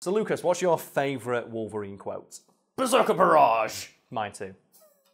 So, Lucas, what's your favourite Wolverine quote? Berserker Barrage! Mine too.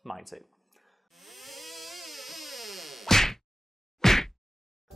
Mine too.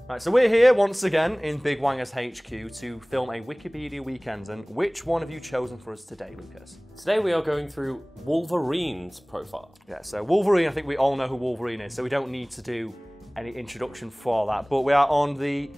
Right, so we're here once again in Big Wangers HQ to film a Wikipedia weekend. And which one have you chosen for us today, Lucas? Today we are going through Wolverine's profile. Yeah, so Wolverine, I think we all know who Wolverine is, so we don't need to do any introduction for that. But we are on the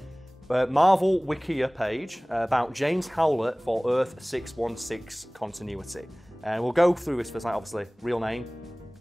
uh, Marvel Wikia page uh, about James Howlett for Earth 616 continuity. And we'll go through his first name, obviously, real name,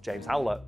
James Howlett.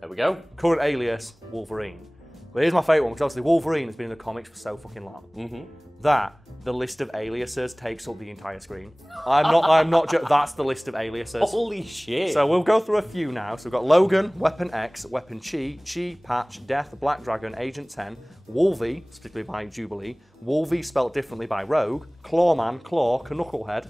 There we go. Current alias, Wolverine. But here's my favourite one, because obviously Wolverine has been in the comics for so fucking long. Mm-hmm. That, the list of aliases takes up the entire screen. I'm not, I'm not, jo- that's the list of aliases. Holy shit. So we'll go through a few now. So we've got Logan, Weapon X, Weapon Chi, Chi, Patch, Death, Black Dragon, Agent 10, Wolvie, particularly by Jubilee, Wolvie spelt differently by Rogue, Clawman, Claw, Knucklehead,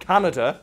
Canada.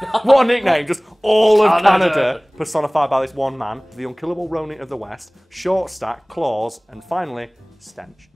what a nickname, just all of Canada. Canada personified by this one man, the unkillable Ronin of the West, Short Stack, Claws, and finally, Stench.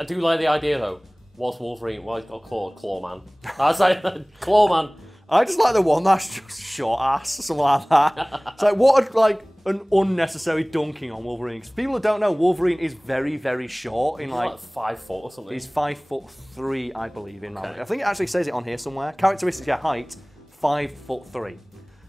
I do like the idea though. What's Wolverine? Why he's got Claw, Clawman? I say Clawman. I just like the one that's just short ass, or something like that. it's like what a, like an unnecessary dunking on Wolverine. 'Cause people who don't know, Wolverine is very, very short. In like, like five foot or something. he's five foot three, I believe. In okay. I think it actually says it on here somewhere. Characteristics, yeah, height, five foot three.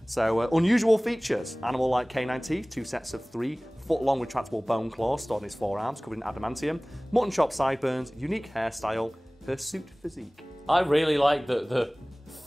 So uh, unusual features: animal-like canine teeth, two sets of three foot-long retractable bone claws stored in his forearms, covered in adamantium, mutton chop sideburns, unique hairstyle, hirsute physique. I really like the the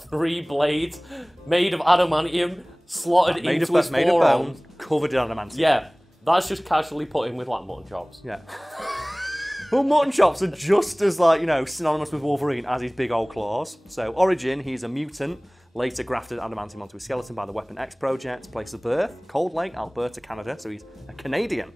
three blades made of adamantium slotted Made into of, his made of forearms. bone, covered in adamantium. Yeah, that's just casually put in with like mutton chops. Yeah. well, mutton chops are just as like you know synonymous with Wolverine as his big old claws. So origin, he's a mutant. Later grafted adamantium onto his skeleton by the Weapon X project. Place of birth, Cold Lake, Alberta, Canada. So he's a Canadian.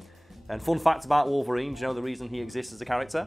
And fun fact about Wolverine: do you know the reason he exists as a character?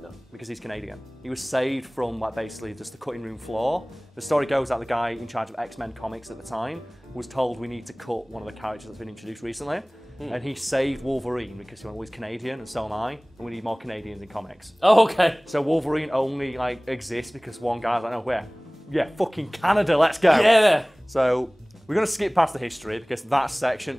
No. because he's Canadian. He was saved from like basically just the cutting room floor. The story goes that the guy in charge of X-Men comics at the time was told we need to cut one of the characters that's been introduced recently. Hmm. And he saved Wolverine because he went, well, he's Canadian and so am I, and we need more Canadians in comics. Oh, okay. So Wolverine only like exists because one guy's like, no, where? Yeah, fucking Canada, let's go. Yeah. So we're gonna skip past the history because that section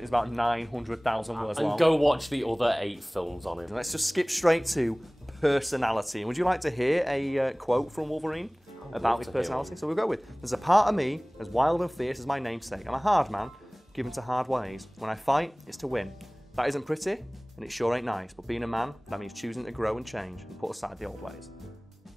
is about 900,000 words And long. go watch the other eight films on it. Let's just skip straight to personality. And would you like to hear a uh, quote from Wolverine about his personality? So we'll go with There's a part of me as wild and fierce as my namesake. I'm a hard man, given to hard ways. When I fight, it's to win. That isn't pretty, and it sure ain't nice. But being a man, that means choosing to grow and change and put aside the old ways.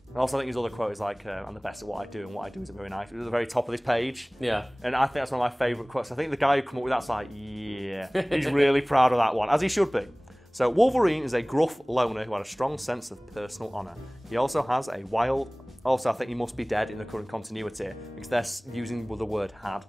And also, I think his other quote is like, uh, I'm the best at what I do, and what I do isn't very nice. It's at the very top of this page. Yeah. And I think that's one of my favourite quotes. I think the guy who come up with that's like, yeah, he's really proud of that one, as he should be. So Wolverine is a gruff loner who had a strong sense of personal honour. He also has a wild. Also, I think he must be dead in the current continuity because they're using the word had.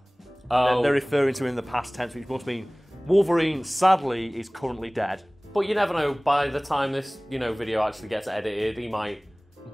Oh, they're referring to him in the past tense, which must mean Wolverine, sadly, is currently dead. but you never know. By the time this, you know, video actually gets edited, he might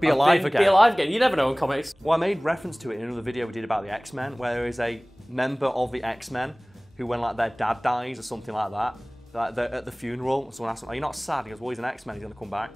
Be alive been- again. Be alive again. You never know in comics. Well, I made reference to it in another video we did about the X Men, where there is a member of the X Men who, when like their dad dies or something like that, like they're at the funeral, someone asks him, "Are you not sad?" He goes, "Well, he's an X Men. He's gonna come back.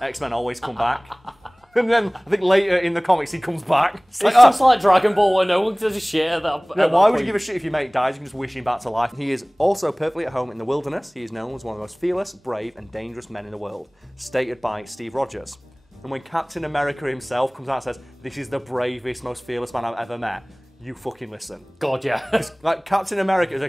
X Men always come back." and then I think later in the comics he comes back. It's like, It's "Oh, just like Dragon Ball where no one gives a shit at that. at yeah, that why would you give a shit if your mate dies? You can just wish him back to life. He is also perfectly at home in the wilderness. He is known as one of the most fearless, brave, and dangerous men in the world, stated by Steve Rogers. And when Captain America himself comes out and says, This is the bravest, most fearless man I've ever met, you fucking listen. God, yeah. Like, Captain America is a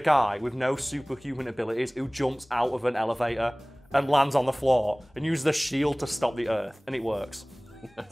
guy with no superhuman abilities who jumps out of an elevator and lands on the floor and uses the shield to stop the Earth, and it works.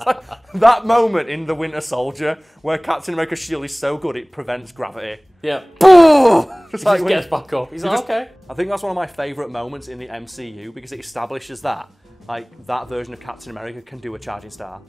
Like that moment in The Winter Soldier where Captain America's shield is so good it prevents gravity. yeah. Just He like just gets back up. He's like, just- okay. I think that's one of my favourite moments in the MCU because it establishes that like that version of Captain America can do a charging star.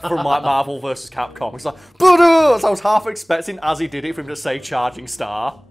From like Marvel versus Capcom. It's like, "Buddha!" So I was half expecting as he did it for him to say charging star.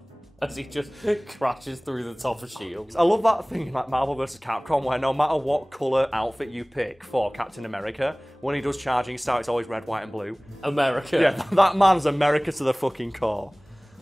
As he just crashes through the top of shields. I love that thing in like Marvel vs. Capcom where no matter what colour outfit you pick for Captain America, when he does charging star, it's always red, white, and blue. America. Yeah, that man's America to the fucking core.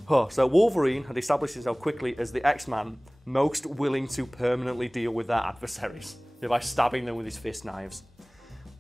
Huh, so Wolverine had established himself quickly as the X-Man most willing to permanently deal with their adversaries by stabbing them with his fist knives.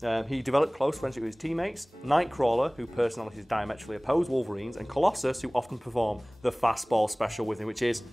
Um, he developed close friendship with his teammates, Nightcrawler, who personalities diametrically oppose Wolverines, and Colossus, who often perform the fastball special with him, which is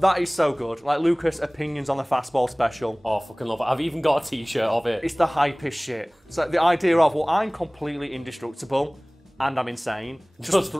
that is so good. Like Lucas' opinions on the fastball special. Oh, fucking love it. I've even got a t-shirt of it. It's the hypest shit. So the idea of, well, I'm completely indestructible and I'm insane. Just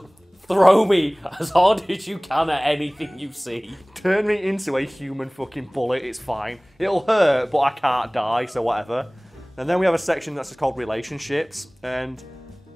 throw me as hard as you can at anything you see. Turn me into a human fucking bullet, it's fine. It'll hurt, but I can't die, so whatever. And then we have a section that's just called relationships, and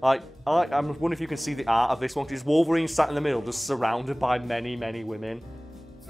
I, I, I'm wondering if you can see the art of this one, because Wolverine sat in the middle, just surrounded by many, many women.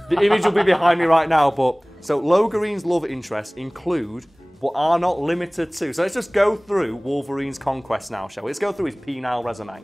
The image will be behind me right now, but so Logarine's love interests include, but are not limited to. So let's just go through Wolverine's conquest now, shall we? Let's go through his penile resume.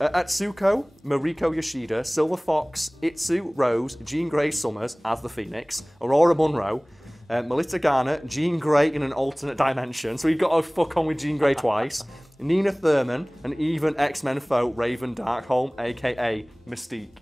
Uh, Atsuko, Mariko Yoshida, Silver Fox, Itsu, Rose, Jean Grey Summers as the Phoenix, Ororo Munroe, uh, Melissa Garner, Jean Grey in an alternate dimension. So we've got to fuck on with Jean Grey twice. Nina Thurman, and even X-Men foe Raven Darkholme, aka Mystique.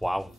Wow.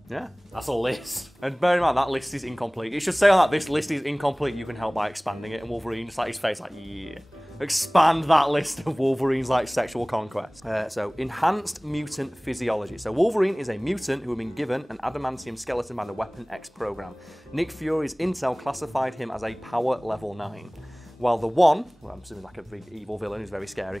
Yeah. That's a list. And bear in mind that list is incomplete. It should say on that this list is incomplete. You can help by expanding it. And Wolverine just like his face, like yeah, expand that list of Wolverine's like sexual conquest. Uh, so enhanced mutant physiology. So Wolverine is a mutant who had been given an adamantium skeleton by the Weapon X program. Nick Fury's intel classified him as a power level nine, while the one, well, I'm assuming like a big evil villain who's very scary,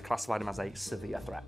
classified him as a severe threat.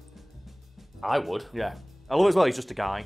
I would. Yeah, I love it as well. He's just a guy,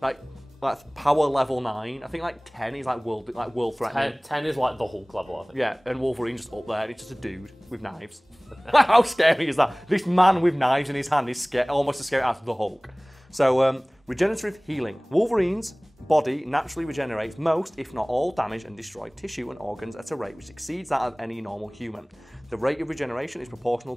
like like power level nine. I think like ten is like world like world threatening. Ten, 10 is like the Hulk level, I think. Yeah, and Wolverine just up there. He's just a dude with knives. How scary is that? This man with knives in his hand is scared, almost as scary as the Hulk. So, um, regenerative healing. Wolverine's body naturally regenerates most, if not all, damaged and destroyed tissue and organs at a rate which exceeds that of any normal human. The rate of regeneration is proportional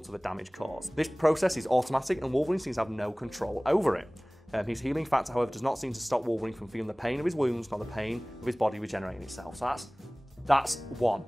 to the damage caused. This process is automatic, and Wolverine seems to have no control over it. Um, his healing factor, however, does not seem to stop Wolverine from feeling the pain of his wounds nor the pain of his body regenerating itself. So that's that's one.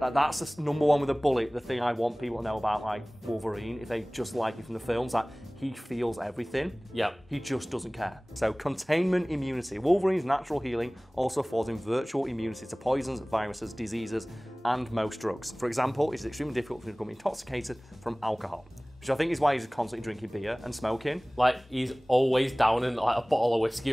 That, that's the number one with a bullet. The thing I want people to know about like Wolverine, if they just like it from the films, that he feels everything. Yep. He just doesn't care. So contaminant immunity. Wolverine's natural healing also falls in virtual immunity to poisons, viruses, diseases, and most drugs. For example, it is extremely difficult for him to become intoxicated from alcohol, which I think is why he's constantly drinking beer and smoking. Like, he's always down in like a bottle of whiskey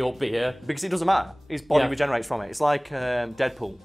or beer. Because it doesn't matter. His body Yeah. regenerates from it. It's like um, Deadpool,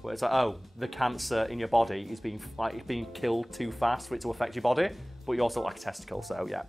where it's like, oh, the cancer in your body is being like it's being killed too fast for it to affect your body, but you also like a testicle. So yeah,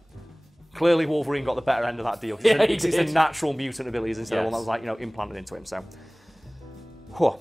clearly Wolverine got the better end of that deal. Yeah, it's, he it's a natural mutant abilities instead of one that was like you know implanted into him. So, Whew.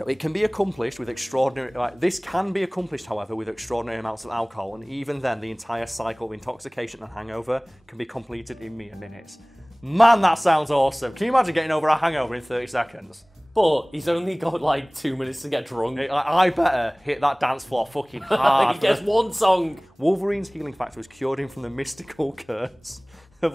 So it can be accomplished with extraordinary. Like, this can be accomplished, however, with extraordinary amounts of alcohol, and even then, the entire cycle of intoxication and hangover can be completed in mere minutes. Man, that sounds awesome! Can you imagine getting over a hangover in 30 seconds? But he's only got like two minutes to get drunk. I, I better hit that dance floor fucking hard. he gets one song. Wolverine's healing factor has cured him from the mystical curse of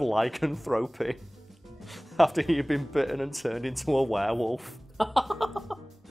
lycanthropy after he had been bitten and turned into a werewolf.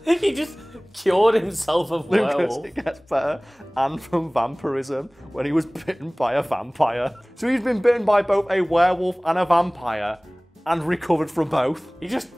he just cured himself of Lucas, werewolf. it gets better. And from vampirism when he was bitten by a vampire. So he's been bitten by both a werewolf and a vampire and recovered from both. He just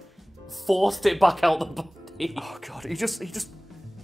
forced it back out the body. Oh god, he just he just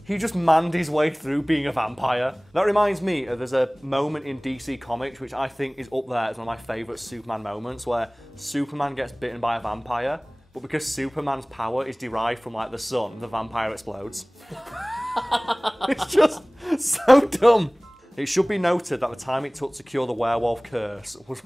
he just manned his way through being a vampire. That reminds me of there's a moment in DC Comics which I think is up there as one of my favourite Superman moments where Superman gets bitten by a vampire, but because Superman's power is derived from like the sun, the vampire explodes. it's just so dumb. It should be noted that the time it took to cure the werewolf curse was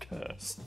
curse.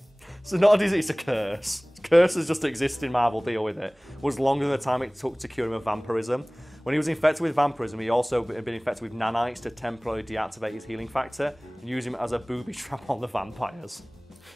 So not a disease, it's a curse. Curses just exist in Marvel, deal with it. Was longer than the time it took to cure him of vampirism. When he was infected with vampirism, he also had been infected with nanites to temporarily deactivate his healing factor and use him as a booby trap on the vampires.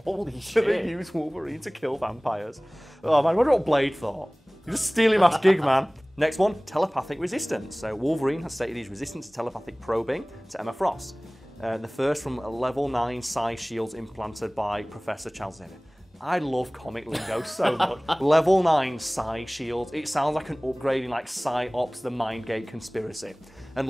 Holy So they shit. use Wolverine to kill vampires. Oh man, I wonder what Blade thought. You just stealing my gig, man. Next one, telepathic resistance. So Wolverine has stated he's resistant to telepathic probing to Emma Frost. Uh, the first from a level 9 psi shields implanted by Professor Charles Xavier. I love comic lingo so much. level 9 psi shields. It sounds like an upgrade in like Psi-Ops, the Mindgate conspiracy. And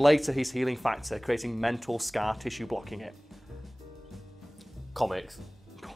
later his healing factor, creating mental scar tissue blocking it. Comics.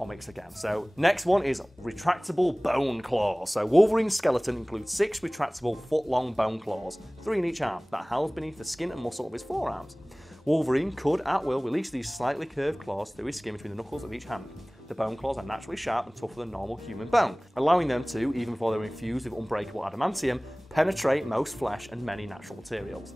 Comics again. So next one is retractable bone claws. So Wolverine's skeleton includes six retractable foot-long bone claws, three in each arm, that house beneath the skin and muscle of his forearms. Wolverine could, at will, release these slightly curved claws through his skin between the knuckles of each hand. The bone claws are naturally sharp and tougher than normal human bone, allowing them to, even before they're infused with unbreakable adamantium, penetrate most flesh and many natural materials.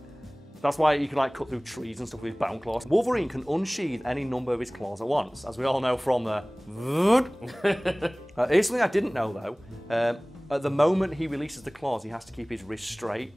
That's why he can like cut through trees and stuff with his bone claws. Wolverine can unsheath any number of his claws at once, as we all know from the. uh, here's something I didn't know though. Um, at the moment he releases the claws, he has to keep his wrist straight.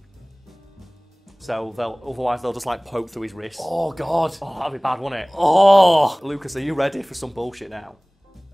So they'll otherwise they'll just like poke through his wrist. Oh God. Oh, that'd be bad, wouldn't it? Oh. Lucas, are you ready for some bullshit now?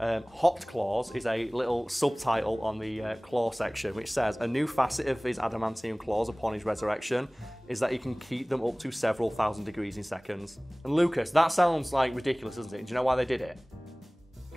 Um, Hot Claws is a little subtitle on the uh, claw section which says a new facet of his adamantium claws upon his resurrection is that he can keep them up to several thousand degrees in seconds. And Lucas, that sounds like ridiculous, doesn't it? Do you know why they did it?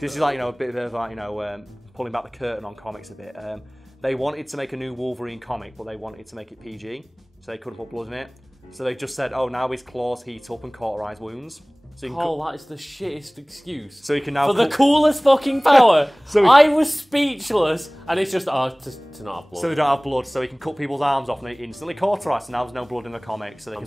This is like you know a bit of like you know um, pulling back the curtain on comics a bit. Um, they wanted to make a new Wolverine comic, but they wanted to make it PG, so they couldn't put blood in it. So they just said, oh, now his claws heat up and cauterize wounds. So Oh, that is the shittest excuse. So you can now For the coolest fucking power. So I was speechless, and it's just oh, to, to not have blood. So they don't have blood, so he can cut people's arms off and they instantly cauterize. And now there's no blood in the comic, so they I'm can.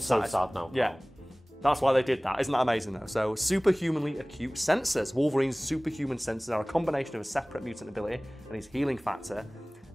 so sad now. Yeah, that's why they did that. Isn't that amazing though? So superhumanly acute senses. Wolverine's superhuman senses are a combination of a separate mutant ability and his healing factor,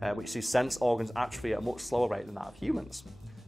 uh, which sees sense organs atrophy at a much slower rate than that of humans.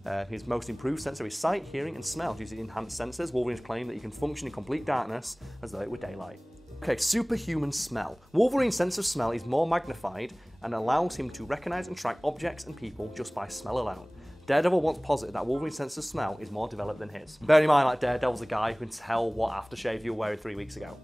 Uh, his most improved sensor is sight, hearing, and smell. Due to the enhanced sensors, Wolverine's claim that he can function in complete darkness as though it were daylight. Okay, superhuman smell. Wolverine's sense of smell is more magnified and allows him to recognize and track objects and people just by smell alone. Daredevil once posited that Wolverine's sense of smell is more developed than his. Bear in mind, like Daredevil's a guy who can tell what aftershave you were wearing three weeks ago.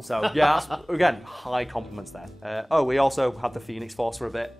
So yeah, that's, again, high compliments there. Uh, oh, we also had the Phoenix Force for a bit.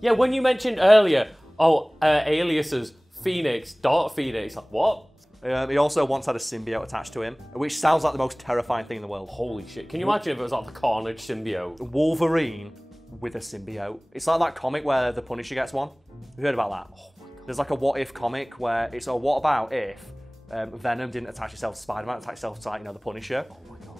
yeah, when you mentioned earlier, oh, uh, aliases, Phoenix, Dark Phoenix, like, what? Um, he also once had a symbiote attached to him, which sounds like the most terrifying thing in the world. Holy shit. Can you imagine if it was like the Carnage symbiote? Wolverine with a symbiote. It's like that comic where the Punisher gets one. Have you heard about that? There's like a what if comic where it's a what about if um, Venom didn't attach itself to Spider-Man, attached itself to like, you know the Punisher. Oh my god.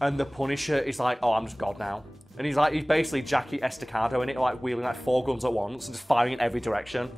And the Punisher is like, oh, I'm just God now. And he's like, he's basically Jackie Estacado in it, like wielding like four guns at once and just firing in every direction.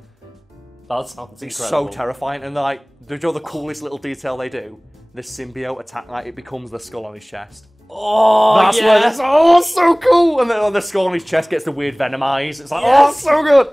That sounds It's incredible. so terrifying. And like, do you know the coolest little detail they do? The symbiote attack, like it becomes the skull on his chest. Oh, That's yes. where that's oh so cool. And then the skull on his chest gets the weird venom eyes. It's like oh Yes. it's so good.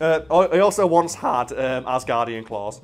Uh, he also once had um, Asgardian claws.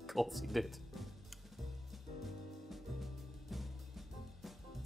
Of course he did.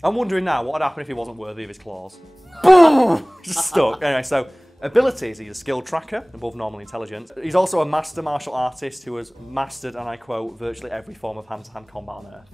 I'm wondering now what would happen if he wasn't worthy of his claws. Boom! Just stuck. Anyway, so abilities: he's a skilled tracker, above normal intelligence. He's also a master martial artist who has mastered, and I quote, virtually every form of hand-to-hand combat on Earth.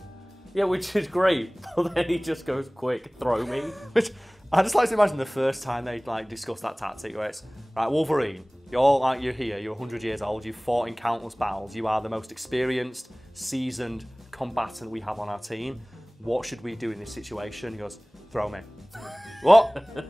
Yeah, which is great. But then he just goes, quick, throw me. Which I just like to imagine the first time they like discuss that tactic where it's right, Wolverine, you're like you're here, you're 100 years old, you've fought in countless battles, you are the most experienced, seasoned combatant we have on our team. What should we do in this situation? He goes, throw me. what?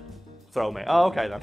throw me. Oh, okay then.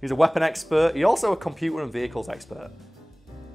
He's a weapon expert. He's also a computer and vehicles expert.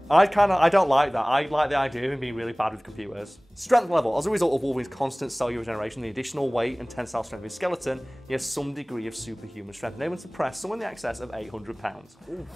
I kind of I don't like that. I like the idea of him being really bad with computers. Strength level. As a result of Wolverine's constant cellular regeneration, the additional weight and tensile strength of his skeleton, he has some degree of superhuman strength, enabling him to press someone in the excess of 800 pounds. Ooh.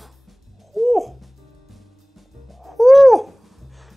Ooh.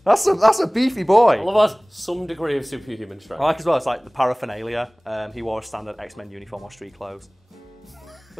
That's a that's a beefy boy. All of us, some degree of superhuman strength. I like as well. It's like the paraphernalia. Um, he wore a standard X-Men uniform or street clothes.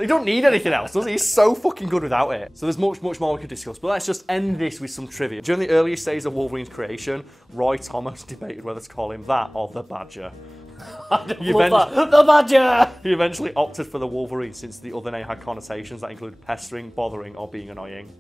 He don't need anything else, does he? He's so fucking good without it. So there's much, much more we could discuss. But let's just end this with some trivia. During the earliest days of Wolverine's creation, Roy Thomas debated whether to call him that or the Badger. Love that. The Badger! He eventually opted for the Wolverine since the other name had connotations that include pestering, bothering, or being annoying.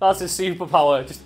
That's his superpower. Just,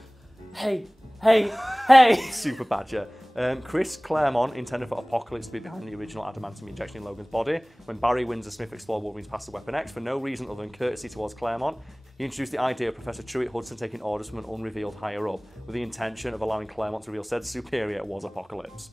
hey, hey, hey. Super Badger. Um, Chris Claremont intended for Apocalypse to be behind the original adamantium injection in Logan's body. When Barry Windsor Smith explored Wolverine's past to Weapon X, for no reason other than courtesy towards Claremont, he introduced the idea of Professor Truett Hudson taking orders from an unrevealed higher up, with the intention of allowing Claremont to reveal said superior was Apocalypse.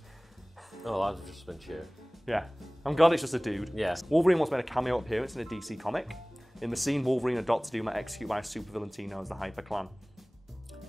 Oh, that's just been cheer. Yeah, I'm glad it's just a dude. Yes. Wolverine once made a cameo appearance in a DC comic. In the scene, Wolverine and Doctor Doom are executed by a supervillain team known as the Hyper Clan.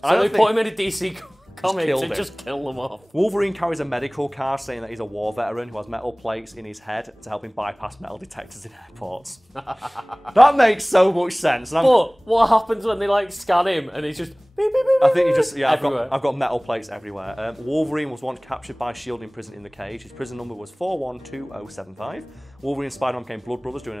I So don't they think- put him in a DC comics and him. just kill them off. Wolverine carries a medical card saying that he's a war veteran who has metal plates in his head to help him bypass metal detectors in airports. that makes so much sense. But what happens when they like scan him and he's just beep, beep, beep, I think he just yeah. I've got, I've got metal plates everywhere. Um, Wolverine was once captured by Shield in prison in the cage. His prison number was four one two zero seven five. Wolverine and Spider-Man became blood brothers during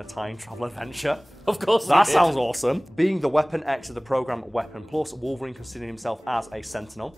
a time travel adventure. Of course, That sounds awesome. Being the Weapon X of the program Weapon Plus, Wolverine considered himself as a Sentinel.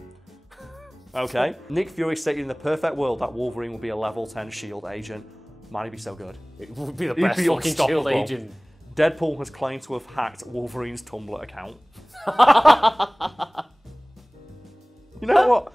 Okay. Nick Fury stated in the perfect world that Wolverine will be a level 10 Shield agent. Man, he'd be so good. It would be the best be fucking shield agent. Deadpool has claimed to have hacked Wolverine's Tumblr account. you know what?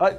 I,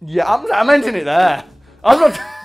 yeah, I'm, I'm ending it there. I'm not.